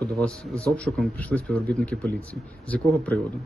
До вас з обшуком прийшли співробітники поліції. З якого приводу?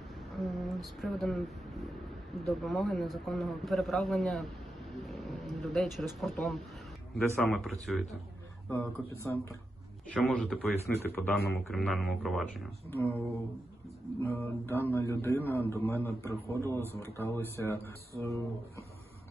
З приводом допомоги незаконного переправлення людей через кордон. Де саме працюєте? Е, Копіцентр. Що можете пояснити по даному кримінальному провадженню? Ну, е, Дана людина до мене приходила, зверталася, з-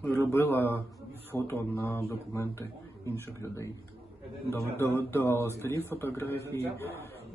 робила фото на документи інших людей. Дав- дав- Давала старі фотографії,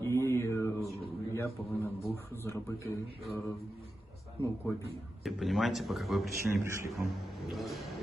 і е, я повинен був зробити е, ну, копії. Вы понимаете, по какой причине пришли к вам?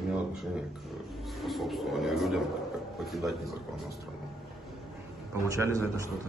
имел отношение к способствованию людям как покидать незаконную страну. Получали за это что-то?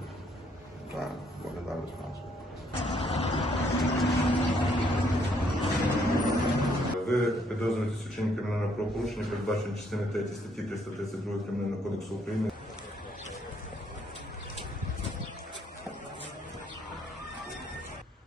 Да, благодарность финансовую. Ви підозрюєтесь у вчиненні кримінального правопорушення, передбачені частини 3 статті 332 Кримінального кодексу України.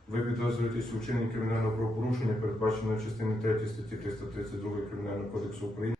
Ви підозрюєтесь у кримінального правопорушення, передбаченого частиною 3 статті 332 Кримінального кодексу України.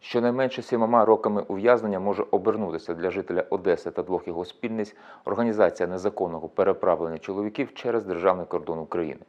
Щонайменше сімома роками ув'язнення може обернутися для жителя Одеси та двох його спільниць організація незаконного переправлення чоловіків через державний кордон України.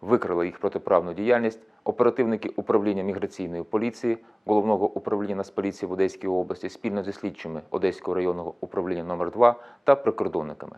Викрили їх протиправну діяльність оперативники управління міграційної поліції, головного управління Нацполіції в Одеській області спільно зі слідчими Одеського районного управління номер 2 та прикордонниками.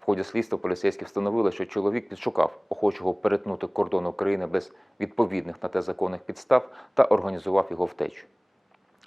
В ході слідства поліцейські встановили, що чоловік підшукав охочого перетнути кордон України без відповідних на те законних підстав та організував його втечу.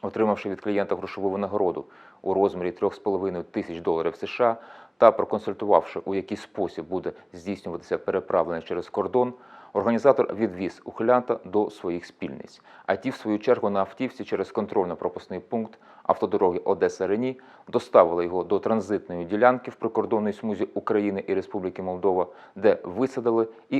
Отримавши від клієнта грошову винагороду у розмірі 3,5 тисяч доларів США та проконсультувавши, у який спосіб буде здійснюватися переправлення через кордон, організатор відвіз ухилянта до своїх спільниць, а ті, в свою чергу, на автівці через контрольно-пропускний пункт автодороги Одеса-Рені доставили його до транзитної ділянки в прикордонній смузі України і Республіки Молдова, де висадили і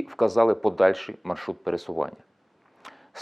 вказали подальший маршрут пересування.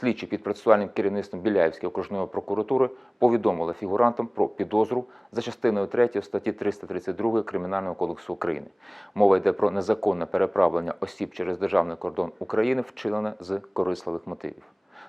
Слідчі під процесуальним керівництвом Біляївської окружної прокуратури повідомили фігурантам про підозру за частиною 3 статті 332 Кримінального кодексу України. Мова йде про незаконне переправлення осіб через державний кордон України, вчинене з корисливих мотивів.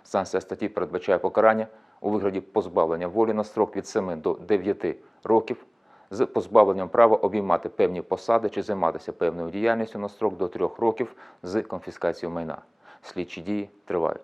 Санкція статті передбачає покарання у вигляді позбавлення волі на строк від 7 до 9 років з позбавленням права обіймати певні посади чи займатися певною діяльністю на строк до 3 років з конфіскацією майна. Слідчі дії тривають.